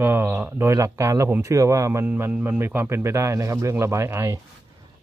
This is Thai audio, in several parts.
ก็โดยหลักการแล้วผมเชื่อว่ามันมันมันมีความเป็นไปได้นะครับ เรื่องระบายไอ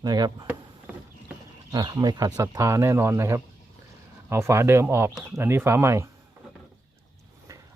นะครับอะไม่ขัดศรัทธาแน่นอนนะครับ เอาฝาเดิมออก อันนี้ฝาใหม่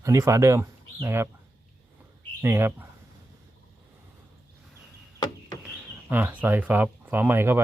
อันนี้ฝาเดิมนะครับ นี่ครับอะใส่ฝาฝาใหม่เข้าไป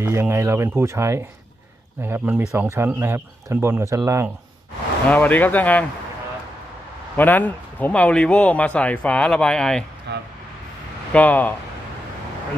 ดียังไงเราเป็นผู้ใช้นะครับ มันมีสองชั้นนะครับ ชั้นบนกับชั้นล่าง สวัสดีครับจ้างอังวันนั้นผมเอารีโวมาใส่ฝาระบายไอครับก็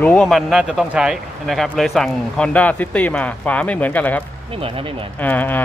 รู้ว่ามันน่าจะต้องใช้นะครับ เลยสั่ง Honda City มาฝาไม่เหมือนกันเลยครับ ไม่เหมือนครับไม่เหมือน อ่าอ่า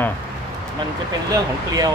มันจะเป็นเรื่องของเกลียว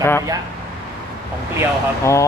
กัครับระยะของเกลียวครับ อ๋อ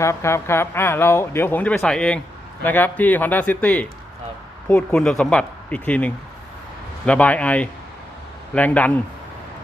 ครับครับครับอ่าเราเดี๋ยวผมจะไปใส่เองนะครับ ที่ Honda City ครับพูดคุณสมบัติอีกทีหนึ่งระบายไอ แรงดัน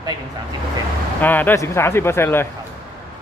ได้ถึง 30เป อร์เซ็นต์อ่าได้ถึง 30%เลย ครับ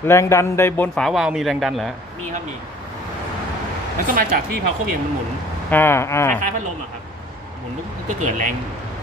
แรงดันในบนฝาวาล์วมีแรงดันเหรอฮะมีครับมี มันก็มาจากที่พาวโคเวียงมันหมุนอ่าอ่าคล้ายๆพัดลมอะครับ หมุนมันก็เกิดแรง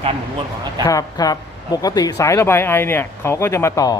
การหมุนวนของอากาศครับครับปกติสายระบายไอเนี่ยเขาก็จะมาต่อ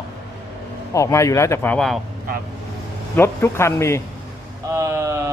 ออกมาอยู่แล้วจากฝาวาล์วครับรถทุกคันมีเอ่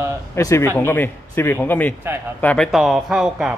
อไอซีวิคผมก็มีซีวิคผมก็มี ใช่ครับแต่ไปต่อเข้ากับ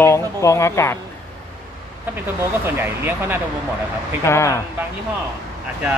กองถ้าเป็นเทร์โบกองอากาศ ถ้าเป็นเทอร์โบก็ส่วนใหญ่เลี้ยงเข้าหน้าเทอร์โบหมดนะครับเพียงแต่ว่าอ่า บางบางยี่ห้ออาจจะ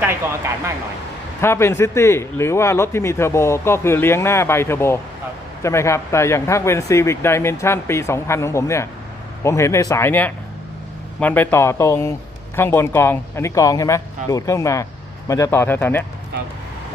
ใกล้กองอากาศมากหน่อยถ้าเป็นซิตี้หรือว่ารถที่มีเทอร์โบก็คือเลี้ยงหน้าใบเทอร์โบครับ ใช่ไหมครับ แต่อย่างถ้าเป็น Civic Dimension ปี 2000 ของผมเนี่ย ผมเห็นในสายเนี้ยมันไปต่อตรงข้างบนกอง อันนี้กองใช่ไหมครับ ดูดขึ้นมา มันจะต่อแถวๆเนี้ยครับ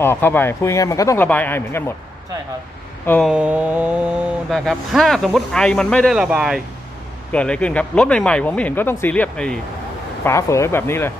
ออกเข้าไปพูดง่ายๆมันก็ต้องระบายไอเหมือนกันหมด ใช่ครับ โอ้นะครับ ถ้าสมมุติไอมันไม่ได้ระบาย เกิดอะไรขึ้นครับ รถใหม่ๆ ผมไม่เห็นก็ต้องซีเรียสไอ้ฝาเฝอแบบนี้เลย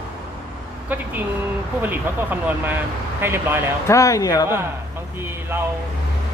ก็จริงๆผู้ผลิตเขาก็คำนวณมาให้เรียบร้อยแล้วใช่เนี่ยแต่เราต้อว่างบางทีเรา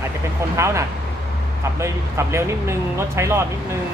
อาจจะเป็นคนเท้าหนักขับเลยขับเร็วนิดนึงรถใช้รอบนิดนึง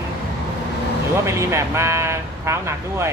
หรือว่าไปรีแมปมาเท้าหนักด้วย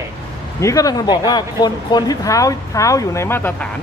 นี้ก็ต้องบอกว่าคนคนที่เท้าเท้าอยู่ในมาตรฐาน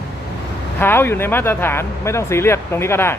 เท้าอยู่ในมาตรฐานไม่ต้องซีเรียสตรงนี้ก็ได้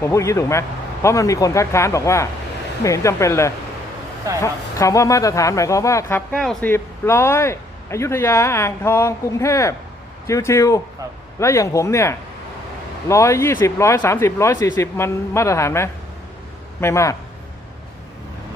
ผมพูดอย่างนี้ถูกไหมเพราะมันมีคนคัดค้านบอกว่า ไม่เห็นจำเป็นเลย ใช่ครับคำว่ามาตรฐานหมายความว่าขับ 90ร้อยอยุธยาอ่างทอง กรุงเทพชิวครับๆ แล้วอย่างผมเนี่ยร้อยยี่สิบร้อยสามสิบร้อยสี่สิบมันมาตรฐานไหมไม่มาก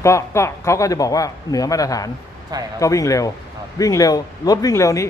ก็ก็เขาก็จะบอกว่าเหนือมาตรฐาน ใช่ครับ ก็วิ่งเร็ว ครับ วิ่งเร็ว รถวิ่งเร็วนี้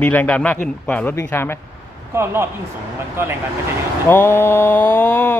มีแรงดันมากขึ้นกว่ารถวิ่งช้าไหมก็รอบยิ่งสูงมันก็แรงดันก็จะเยอะขึ้นอ๋อ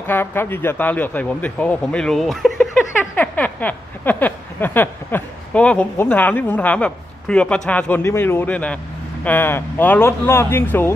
ครับครับอย่าตาเหลือกใส่ผมดิเพราะว่าผมไม่รู้ เพราะว่าผมผมถามที่ผมถามแบบเผื่อประชาชนที่ไม่รู้ด้วยนะอ่าอ๋อรถรอบยิ่งสูง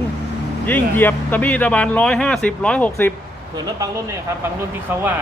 ยิ่งเหยียบตะบี้ตะบันร้อยห้าสิบร้อยหกสิบส่วนรถบางรุ่นเนี่ยครับบางรุ่นที่เขาว่า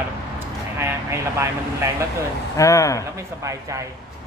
ไอไอระบายมันรุนแรงเหลือเกินอ่าแล้วไม่สบายใจ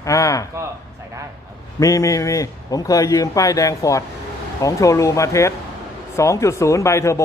อ่าก็ใส่ได้ครับมีมีมีผมเคยยืมป้ายแดงฟอร์ดของโชว์รูมมาเทส2.0 ไบเทอร์โบ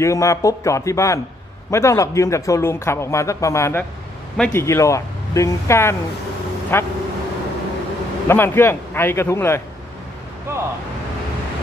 ยืมมาปุ๊บจอดที่บ้าน ไม่ต้องหรอกยืมจากโชว์รูมขับออกมาสักประมาณสักไม่กี่กิโลอะ ดึงก้านชัก น้ำมันเครื่องไอกระทุ้งเลย ก็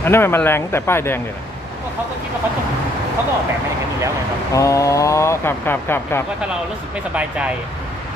อันนั้นมันแรงตั้งแต่ป้ายแดงเนี่ยแหละก็เขาก็คิดว่าเขาต้องเขาก็ออกแบบมาอย่างนั้นอยู่แล้วไงครับอ๋อครับครับครับครับว่าถ้าเรารู้สึกไม่สบายใจ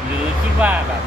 หรือคิดว่าแบบ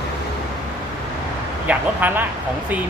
อยากลดภาระของฟิล์ม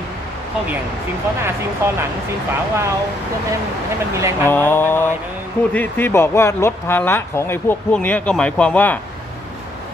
เข้าเหวี่ยงฟิล์มข้อหน้าฟิล์มข้อหลังฟิล์มฝาวาล์วเพื่อไม่ให้ให้มันมีแรงดันอ๋อน้อยลงไปหน่อยนึง ผู้ที่ที่บอกว่าลดภาระของไอ้พวกพวกนี้ก็หมายความว่า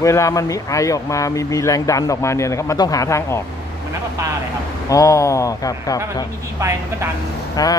เวลามันมีไอออกมามีมีแรงดันออกมาเนี่ยนะครับมันต้องหาทางออกมันน้ำประปาเลยครับอ๋อครับครับถ้ามันครับไม่มีที่ไปมันก็ดันอ่า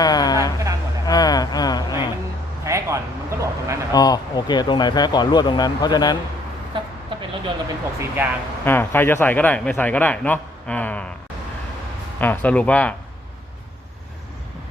มันก็ดันหมดแหล้วอ่าอ่าตรงไหนอ่ามันแพ้ก่อนมันก็หลบตรงนั้นนะครัอ๋อโอเค ตรงไหนแพ้ก่อนรั่วตรงนั้น เพราะฉะนั้นถ้าถ้าเป็นรถยนต์เราเป็นพวกสียางอ่าใครจะใส่ก็ได้ ไม่ใส่ก็ได้เนาะอ่าอ่าสรุปว่า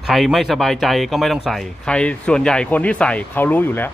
ใครไม่สบายใจก็ไม่ต้องใส่ ใครส่วนใหญ่คนที่ใส่เขารู้อยู่แล้ว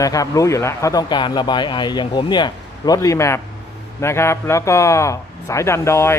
นะครับ รู้อยู่แล้วเขาต้องการระบายไออย่างผมเนี่ย รถรีแมปนะครับ แล้วก็สายดันดอย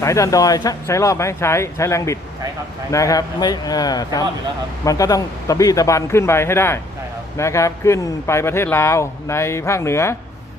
สายดันดอยใช้ใช้รอบไหมใช้ใช้แรงบิดใช่ครับใช่นะครับไม่อ่าใช้รอบอยู่แล้วครับมันก็ต้องตะบี้ตะบันขึ้นไปให้ได้ใช่ครับนะครับ ขึ้นไปประเทศลาวในภาคเหนือ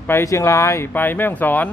ไปเชียงรายไปแม่ฮ่องสอน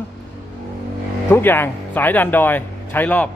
ทุกอย่างสายดันดอยใช้รอบ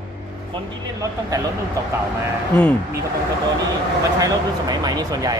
คนที่เล่นรถตั้งแต่รถรุ่นเก่าๆมาอืมมีกระโปรงกระโปรงนี่มาใช้รถรุ่นสมัยใหม่นี่ส่วนใหญ่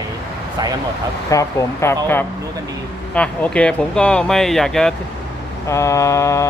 ใส่กันหมดครับ ครับผมครับเขาครับรู้กันดี อะโอเค ผมก็ไม่อยากจะเอ่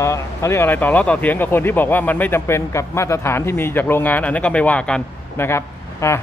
อเขาเรียกอะไรต่อล้อต่อเถียงกับคนที่บอกว่ามันไม่จำเป็นกับมาตรฐานที่มีจากโรงงาน อันนั้นก็ไม่ว่ากันนะครับอะ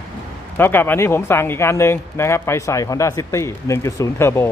เท่ากับอันนี้ผมสั่งอีกอันหนึ่งนะครับ ไปใส่ Honda City 1.0 Turbo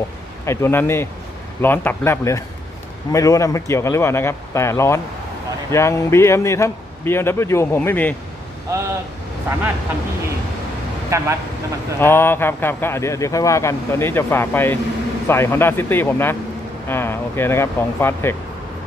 ไอตัวนั้นนี่ร้อนตับแลบเลยนะไม่รู้นะมันเกี่ยวกันหรือเปล่านะครับ แต่ร้อนอย่าง BM นี่ถ้า BMW ผมไม่มีเออสามารถทำที่การวัดน้ำมันเครื่องอ๋อครับครับก็เดี๋ยวเดี๋ยวค่อยว่ากันตอนนี้จะฝากไป ใส่ Honda City ผมนะ อ่าโอเคนะครับ ของ Fast Tech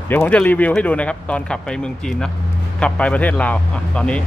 เดี๋ยวผมจะรีวิวให้ดูนะครับ ตอนขับไปเมืองจีนนะ ขับไปประเทศลาวอะตอนนี้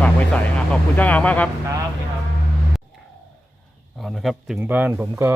ฝากไว้ใส่อะขอบคุณจ้างอางมากครับครับนี่ครับเอานะครับ ถึงบ้านผมก็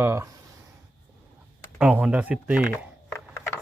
เอา Honda City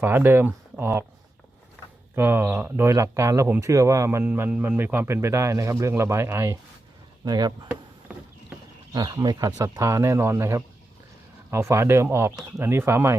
ฝาเดิมออก ก็โดยหลักการแล้วผมเชื่อว่ามันมันมันมีความเป็นไปได้นะครับ เรื่องระบายไอนะครับอะไม่ขัดศรัทธาแน่นอนนะครับ เอาฝาเดิมออก อันนี้ฝาใหม่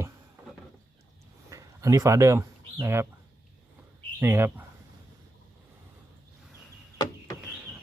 อันนี้ฝาเดิมนะครับ นี่ครับ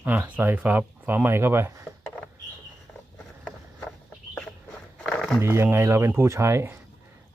อะใส่ฝาฝาใหม่เข้าไป ดียังไงเราเป็นผู้ใช้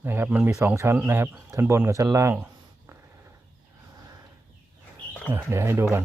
นะครับ มันมีสองชั้นนะครับ ชั้นบนกับชั้นล่าง เดี๋ยวให้ดูกัน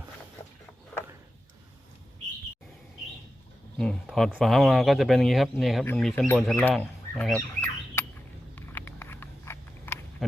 อถอดฝามาก็จะเป็นอย่างนี้ครับ นี่ครับ มันมีชั้นบนชั้นล่าง นะครับ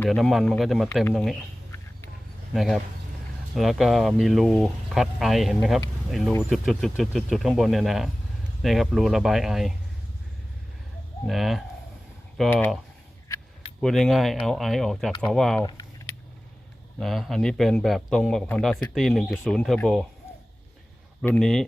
เดี๋ยวน้ำมันมันก็จะมาเต็มตรงนี้นะครับ แล้วก็มีรูคัดไอเห็นไหมครับไอรูจุดจุดจุดจุดจุดจุดข้างบนเนี่ยนะนี่ครับรูระบายไอนะก็พูดง่ายๆเอาไอออกจากฝาวาล์วนะอันนี้เป็นแบบตรงกับ Honda City 1.0 Turbo รุ่นนี้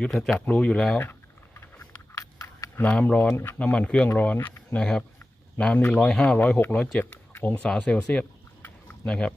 ยุทธจักรรู้อยู่แล้ว น้ำร้อนน้ำมันเครื่องร้อนนะครับ น้ำนี่ร้อยห้าร้อยหกร้อยเจ็ดองศาเซลเซียสนะครับ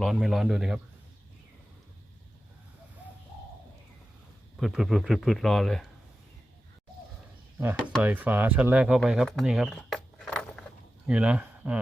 ร้อนไม่ร้อนดูดิครับพืดพืดพืดพืดพืดรอเลยอะใส่ฝาชั้นแรกเข้าไปครับนี่ครับอยู่นะอ่า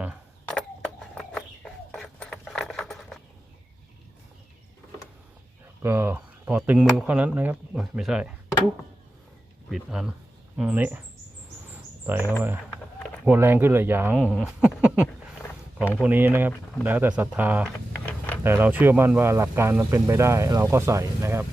ก็พอตึงมือเท่านั้นนะครับไม่ใช่ ปิดอันอันนี้ใส่เข้าไปหัวแรงขึ้นเลยยังของพวกนี้นะครับ แล้วแต่ศรัทธา แต่เราเชื่อมั่นว่าหลักการมันเป็นไปได้ เราก็ใส่นะครับ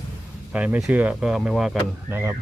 ใครไม่เชื่อก็ไม่ว่ากันนะครับ